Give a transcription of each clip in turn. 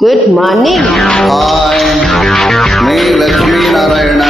Good morning. Me Lakshmi Narayana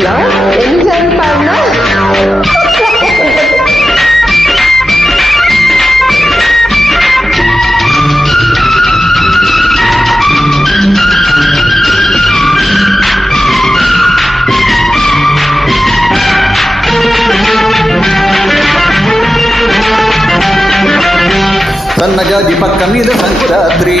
సన్నజాజి పక్క మీద సంకురాత్రి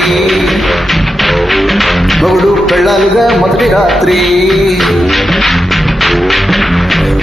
మొగుడు పెళ్ళాలుగా మొదటి రాత్రి.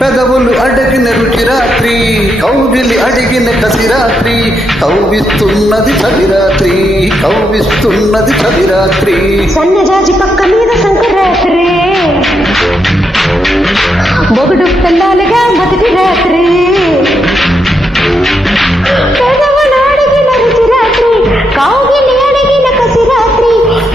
పెదవులు అడిగిన రుచి రాత్రి. కౌగిలి అడిగిన కసి రాత్రి. కౌవిస్తున్నది చలిరాత్రి కౌవిస్తున్నది చలిరాత్రి సన్నజాజి పక్క మీద సంకురాత్రి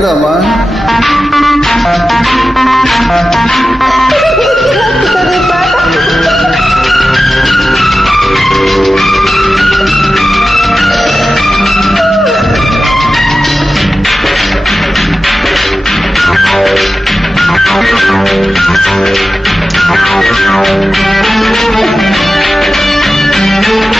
the man.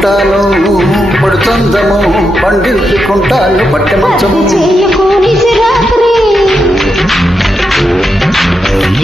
పండించుకుంటాను పడుతుందము పండించుకుంటాను పట్టమంచము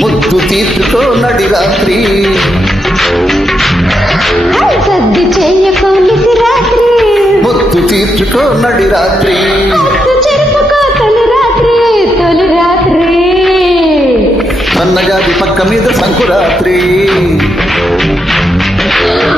ముద్దు తీర్చుతో నడి రాత్రి. ముద్దు తీర్చుకో నడి రాత్రి. సన్నగాది పక్క మీద సంకురాత్రి.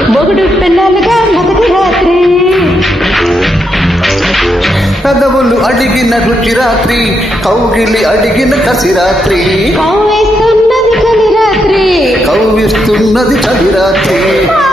మొగుడు పిల్లలుగా మొదటి రాత్రి. పెదవులు అడిగిన రుచి రాత్రి కౌగిలి అడిగిన కసి రాత్రి. కవ్వేస్తున్నది చలి రాత్రి. కౌవిస్తున్నది చలి రాత్రి. పా.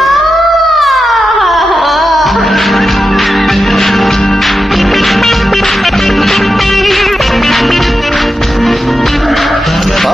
పా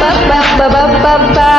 పా పా పా పా పా.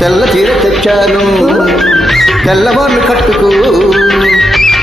తెల్ల చీర తెచ్చాను. తెల్లవాళ్ళు కట్టుకు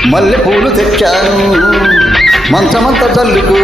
మల్లె పూలు తెచ్చాను. మంచమంత తల్లుకు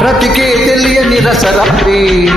ప్రతికే తెలియని రసరాత్రి.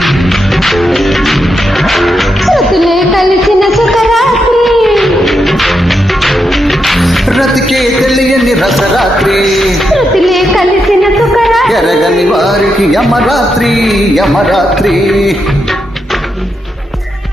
ఎరగని వారికి యమరాత్రి యమరాత్రి.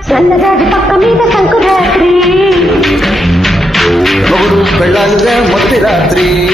సన్నదాది పక్క మీద సంకురాత్రి. మొగుడు పెళ్ళాలుగా మొదటి రాత్రి.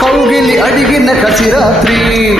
కౌగిలి అడిగిన కసి రాత్రి.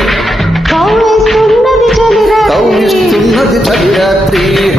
కౌగిస్తున్నది చలి రాత్రి.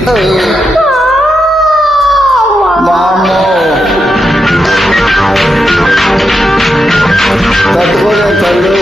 That's what tell you.